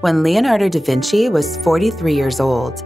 when Leonardo da Vinci was 43 years old.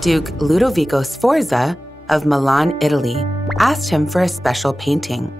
Duke Ludovico Sforza of Milan, Italy, asked him for a special painting.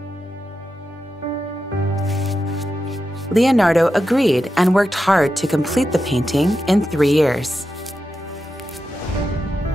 Leonardo agreed and worked hard to complete the painting in three years.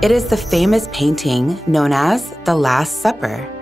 It is the famous painting known as The Last Supper.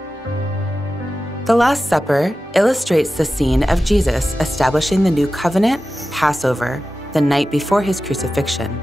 The Last Supper illustrates the scene of Jesus establishing the new covenant, Passover, the night before his crucifixion.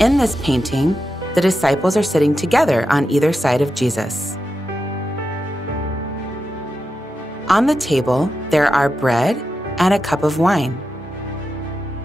In this painting, the disciples are sitting together on either side of Jesus. On the table, there are bread and a cup of wine.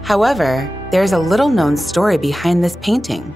However, there is a little known story behind this painting.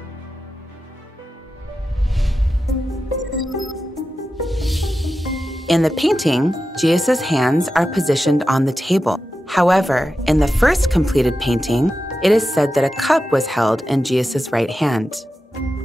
In the painting, Jesus' hands are positioned on the table. However, in the first completed painting, it is said that a cup was held in Jesus' right hand.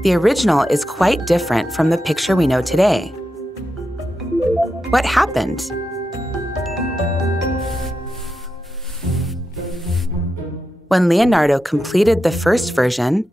The original is quite different from the picture we know today. What happened? When Leonardo completed the first version,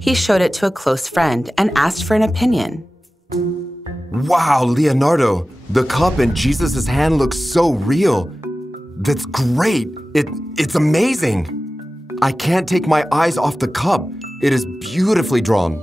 he showed it to a close friend and asked for an opinion. Wow, Leonardo, the cup in Jesus' hand looks so real. That's great. It, it's amazing. I can't take my eyes off the cup. It is beautifully drawn.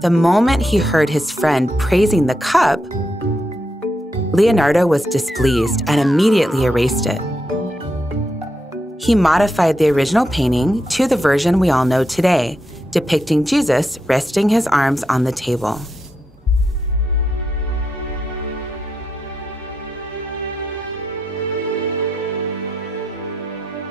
The moment he heard his friend praising the cup, Leonardo was displeased and immediately erased it. He modified the original painting to the version we all know today, depicting Jesus resting his arms on the table.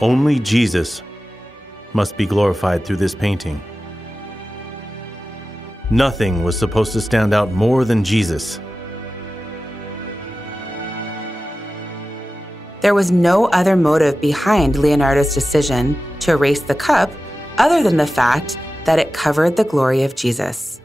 Only Jesus must be glorified through this painting. Nothing was supposed to stand out more than Jesus. There was no other motive behind Leonardo's decision to erase the cup other than the fact that it covered the glory of Jesus.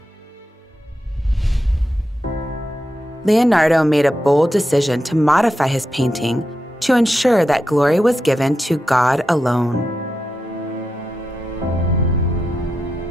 Leonardo made a bold decision to modify his painting to ensure that glory was given to God alone.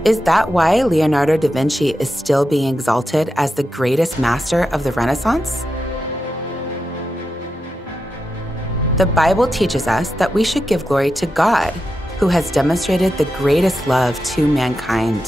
Is that why Leonardo da Vinci is still being exalted as the greatest master of the Renaissance? The Bible teaches us that we should give glory to God, who has demonstrated the greatest love to mankind.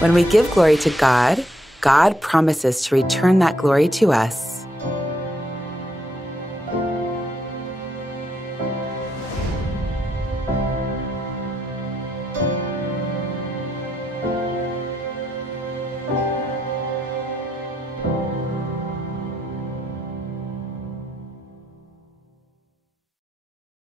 When we give glory to God, God promises to return that glory to us.